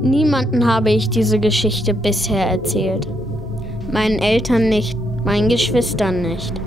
Niemanden habe ich diese Geschichte bisher erzählt. Meinen Eltern nicht, meinen Geschwistern nicht.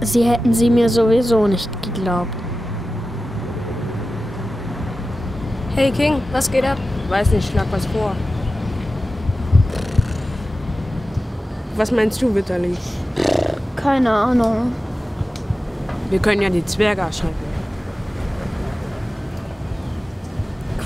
Sie hätten sie mir sowieso nicht geglaubt. Hey King, was geht ab? Weiß nicht, schlag was vor. Was meinst du, Witterli? Keine Ahnung. Wir können ja die Zwerge erschrecken.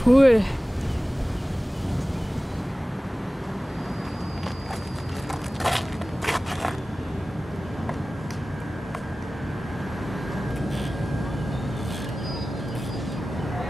Cool.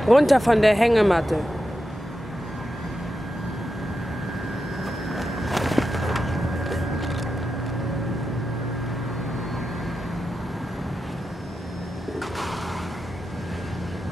Runter von der Hängematte.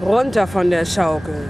Runter von der Schaukel.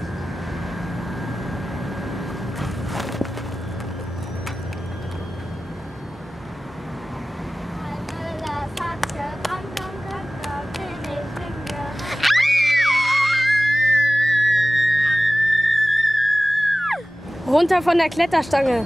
Runter von der Kletterstange.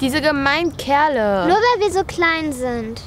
Diese gemeinen Kerle. Nur weil wir so klein sind.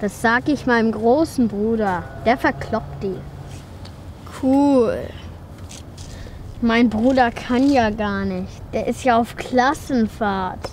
Das sag ich meinem großen Bruder. Der verkloppt die. Cool. Mein Bruder kann ja gar nicht. Der ist ja auf Klassenfahrt.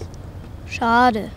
Schade.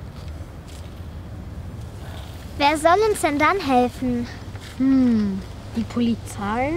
Wer soll uns denn dann helfen? Hm, die Polizei?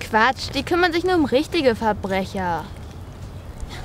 Quatsch, die kümmern sich nur um richtige Verbrecher.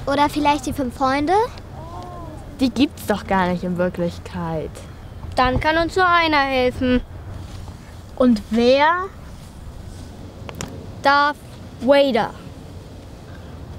Oder vielleicht die fünf Freunde? Die gibt's doch gar nicht in Wirklichkeit. Dann kann uns nur einer helfen. Und wer? Darth Vader.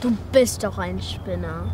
Du bist doch ein Spinner.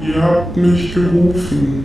Ihr habt mich gerufen.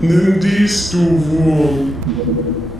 Nimm dies, du Wurm.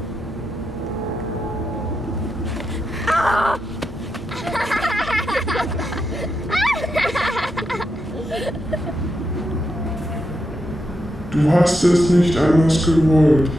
Du hast es nicht anders gewollt.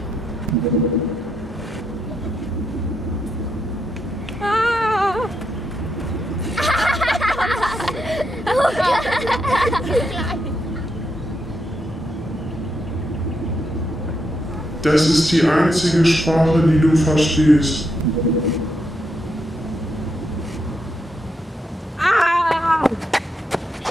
Das ist die einzige Sprache, die du verstehst.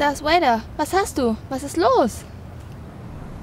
Darth Vader, was hast du? Was ist los?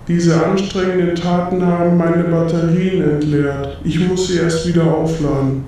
Diese anstrengenden Taten haben meine Batterien entleert. Ich muss sie erst wieder aufladen.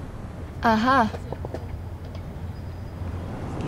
Aha.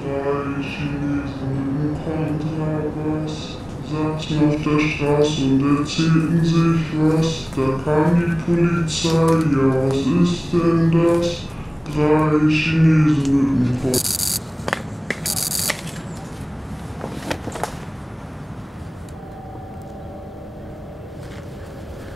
Drei Chinesen mit Kontrabass saßen auf der Straße und erzählten sich was. Da kam die Polizei. Ja, was ist denn das? Drei Chinesen mit dem Kontrabass.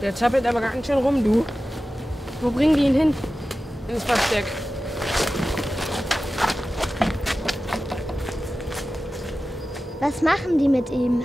Der zappelt aber ganz schön rum, du. Wo bringen die ihn hin? Ins Versteck. Was machen die mit ihm?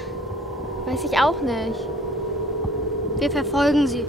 Weiß ich auch nicht. Wir verfolgen sie.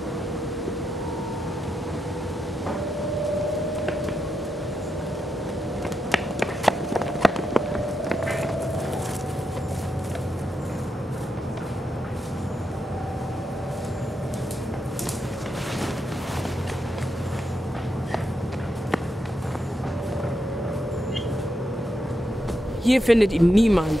Hier findet ihn niemand.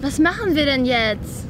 Was machen wir denn jetzt?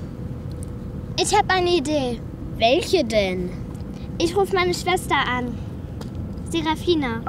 Ich habe eine Idee. Welche denn? Ich rufe meine Schwester an. Serafina.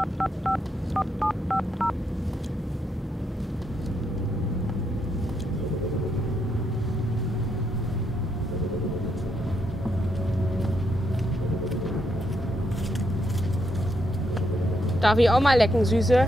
Darf ich auch mal lecken, Süße?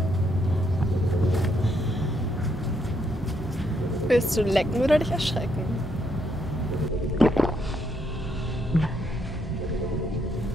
Willst du lecken oder dich erschrecken?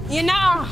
Genau.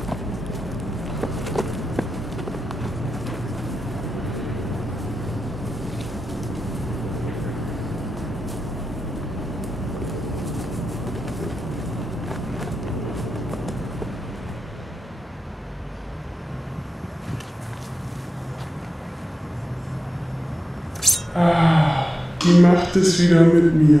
Die macht es wieder mit mir.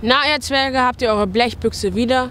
Na, ihr Zwerge, habt ihr eure Blechbüchse wieder?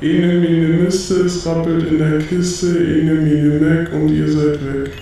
Ene mine Miste, es rappelt in der Kiste, ene mine Mac und ihr seid weg.